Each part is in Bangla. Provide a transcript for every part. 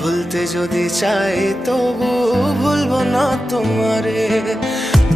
ভুলতে যদি চাই, তবু ভুলবো না তোমারে।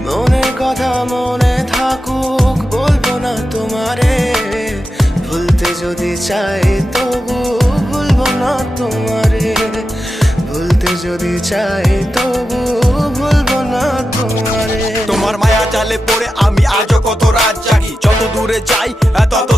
মনের কথা মনে থাকুক, বলব না তোমারে। ভুলতে যদি চাই, তবু ভুলবো না তোমারে। ভুলতে যদি চাই, তবু ভুলবো না তোমারে। তোমার মায়া জালে পড়ে আমি আজও কত রাত জাগি। যত দূরে যাই তত তোমার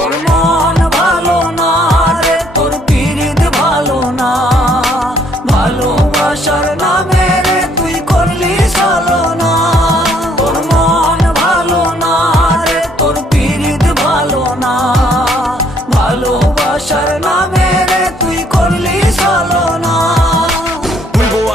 তোর মন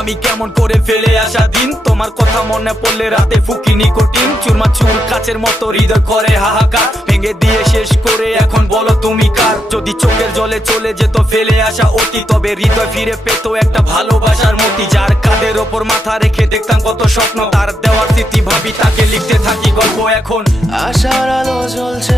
আমি কেমন করে ফেলে আসা দিন? তোমার কথা মনে পড়লে রাতে ফুকি নিকোটিন। চুরমা চুর কাচের মতো হৃদয় করে হাহাকার। ভেঙে দিয়ে শেষ করে এখন বলো তুমি কার? যদি চোখের জলে চলে যেত ফেলে আসা অতি, তবে হৃদয় ফিরে পেত একটা ভালোবাসার মতি, যার কাঁধের ওপর মাথা রেখে দেখতাম কত স্বপ্ন। তার দেওয়ার স্মৃতি ভাবি, তাকে লিখতে থাকি গল্প এখন। আশার আলো জ্বলছে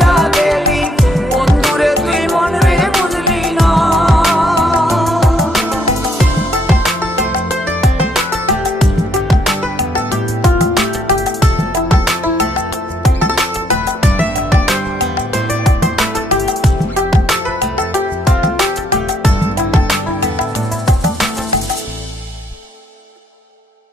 olvidado.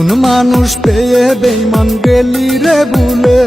নতুন মানুষ পেয়ে বেইমান গেলি রে ভুলে।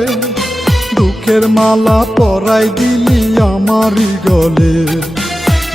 দুঃখের মালা পরাই দিলি আমারই গলে।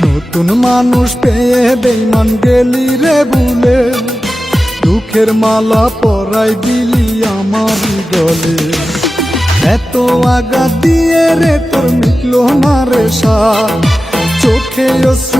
নতুন মানুষ পেয়ে বেইমান গেলি রে ভুলে। দুঃখের মালা পরাই দিলি আমারই গলে। এত আগা দিয়ে রে তোর মিটলো না রে সার। চোখে অশ্রু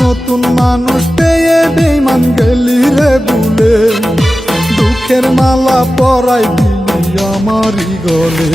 নতুন মানুষ পেয়ে বেমান গেলি রে বুলে দুঃখের মালা পরাই দিলি আমারই গলে।